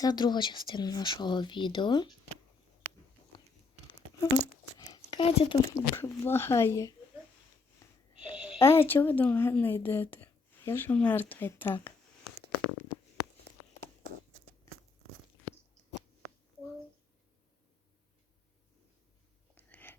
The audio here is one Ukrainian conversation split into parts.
Це друга частина нашого відео. Катя там вбиває. Е, чого ви до мене йдете? Я ж мертвий так.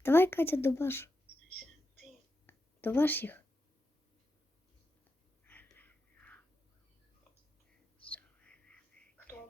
Давай, Катя, добаш. Добаш їх.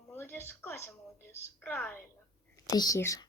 Молодець, Катя молодець. Правильно. Тихіше.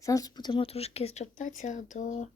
Зараз будемо трошки звертатися до.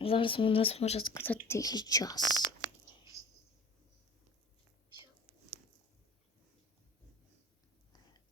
Зараз у нас може сказати час.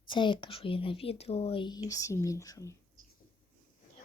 Це я кажу і на відео, і всім іншим. Я,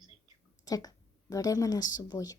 зайти. Так, бери мене з собою.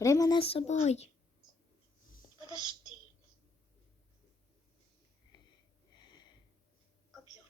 Бери мене з собою. Подожди. Коп'ю.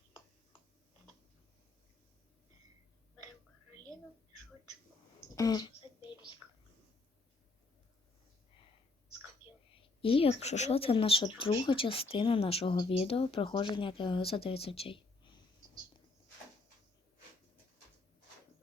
Берем Кароліну, мішочок. З коп'ю. І якщо що, це наша друга частина нашого відео проходження ТГ за 9 ночей.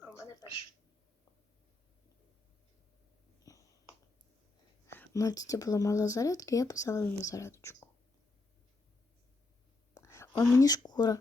А у мене перше. У мене тоді було мало зарядки, я поставила на зарядочку. О, мені шкура.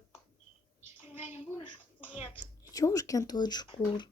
Ти мене не будеш? Ні. Чушкин тут шкур.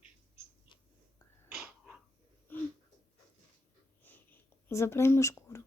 Забирай мою шкуру.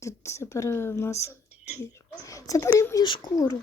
Тут тепер у нас. Забери мою шкуру.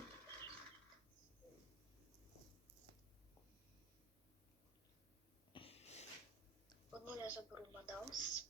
Одну я заберу мадамс.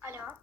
Алло.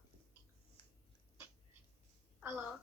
Алло.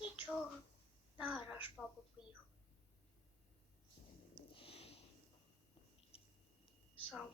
Нічого. На гараж папа поїхав. Сам.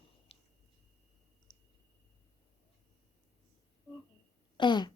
Угу. Е,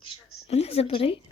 Щас. Мене забери.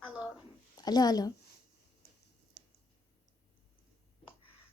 Алло. Алло, алло.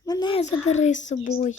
Мене забери з собою.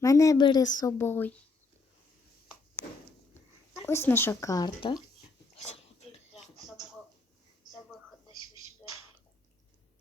Мене бери з собою. Ось наша карта.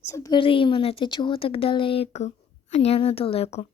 Забери мене, ти чого так далеко? А ні, недалеко.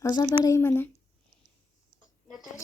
А забери мене.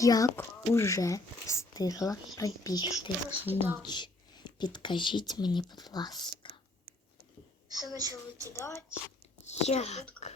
Як уже встигла пробігти ніч? Підкажіть мені, будь ласка. все почали кидати. Як?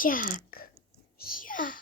Як? Як?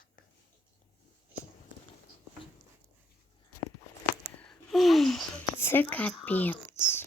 Це капець.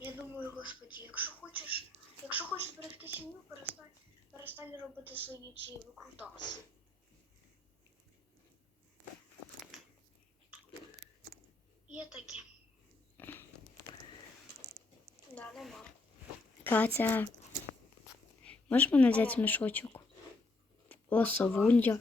Я думаю, господі, якщо хочеш, якщо хочеш зберегти сім'ю, перестань, перестань робити свої ці викрутаси. Таке. Да, нема. Катя. Можеш мене взяти мішочок? О, совунья.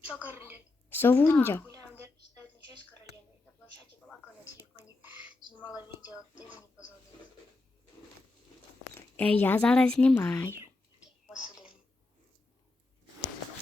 Що, Каролін? Совунья. Да, гуляємо, де стоїть ночей з Кароліною. На планшеті балакала, на телефоні знімала відео, ти мені позвонила. Е, Я зараз знімаю.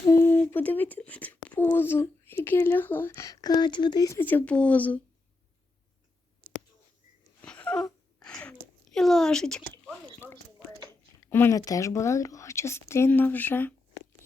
О, подивіться на цю позу. Як я лягла. Катя, подивись на цю позу. У мене теж була друга частина вже.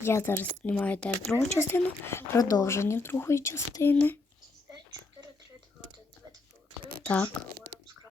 Я зараз знімаю теж другу частину. Продовження другої частини. 5, 4, 3, 2, 1, 2, 2, Так.